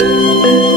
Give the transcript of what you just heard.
Música